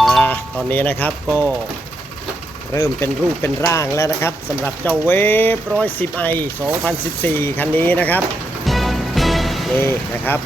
อ่าตอนนี้นะครับก็เริ่มเป็นรูปเป็นร่างแล้วนะครับสำหรับเจ้าเวฟ110ไอ2014 คันนี้นะครับ นี่นะครับ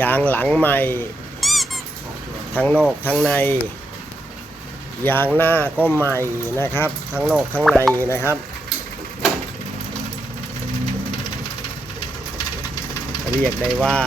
ยางหลังใหม่ ทั้งนอกทั้งใน ยางหน้าก็ใหม่นะครับ ทั้งนอกทั้งในนะครับ เรียกได้ว่า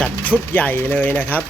จัดชุดใหญ่เลยนะครับ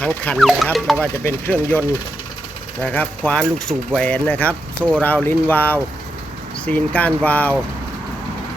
ทั้งคันนะครับไม่ว่าจะเป็นเครื่องยนต์นะครับ ควานลูกสูบแหวนนะครับ โซ่ราวลิ้นวาล์วซีนก้านวาล์ว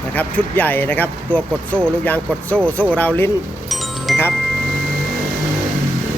นะครับ ชุดใหญ่นะครับ ตัวกดโซ่ลูกยางกดโซ่ โซ่ราวลิ้นนะครับ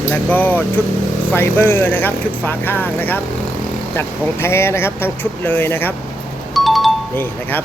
แล้วก็ชุดไฟเบอร์นะครับ ชุดฝาข้างนะครับ จัดของแท้นะครับทั้งชุดเลยนะครับ นี่นะครับ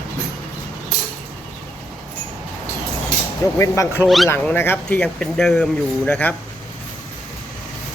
ยกเว้นบางโครนหลังนะครับ ที่ยังเป็นเดิมอยู่นะครับ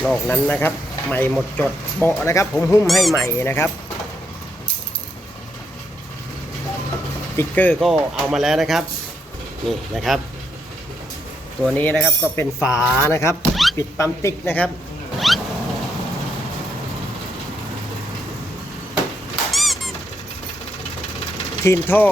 นอกนั้นนะครับ ใหม่หมดจดเบาะนะครับ ผมหุ้มให้ใหม่นะครับติ๊กเกอร์ก็เอามาแล้วนะครับนี่นะครับ ตัวนี้นะครับก็เป็นฝานะครับ ปิดปั๊มติ๊กนะครับทีนท่อ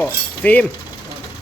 ฟิล์ม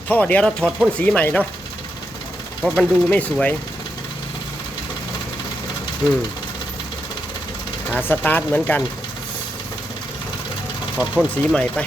ท่อเดี๋ยวเราถอดพ่นสีใหม่เนาะ เพราะมันดูไม่สวย อืมหาสตาร์ทเหมือนกันถอดพ่นสีใหม่ไป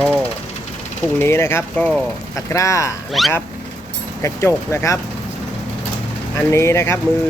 ก็พรุ่งนี้นะครับก็ตะกร้านะครับ กระจกนะครับ อันนี้นะครับมือ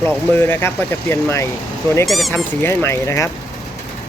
ปลอกมือนะครับก็จะเปลี่ยนใหม่ ตัวนี้ก็จะทำสีให้ใหม่นะครับ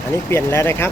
อันนี้เปลี่ยนแล้วนะครับ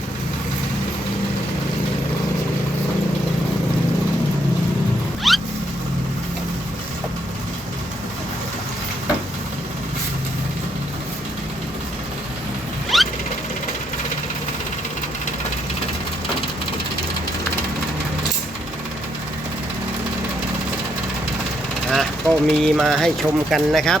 ก็มีมาให้ชมกันนะครับ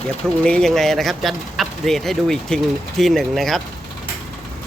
เดี๋ยวพรุ่งนี้ยังไงนะครับ จะอัปเดตให้ดูอีกทีทีหนึ่งนะครับ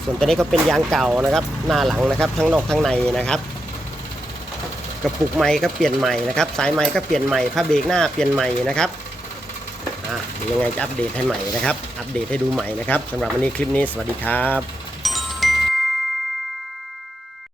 ส่วนตัวนี้ก็เป็นยางเก่านะครับ หน้าหลังนะครับ ทั้งนอกทั้งในนะครับ กระปุกไม้ก็เปลี่ยนใหม่นะครับ สายไม้ก็เปลี่ยนใหม่ผ้าเบรกหน้าเปลี่ยนใหม่นะครับอะเดี๋ยวยังไงจะอัปเดตให้ใหม่นะครับ อัปเดตให้ดูใหม่นะครับสำหรับวันนี้คลิปนี้สวัสดีครับ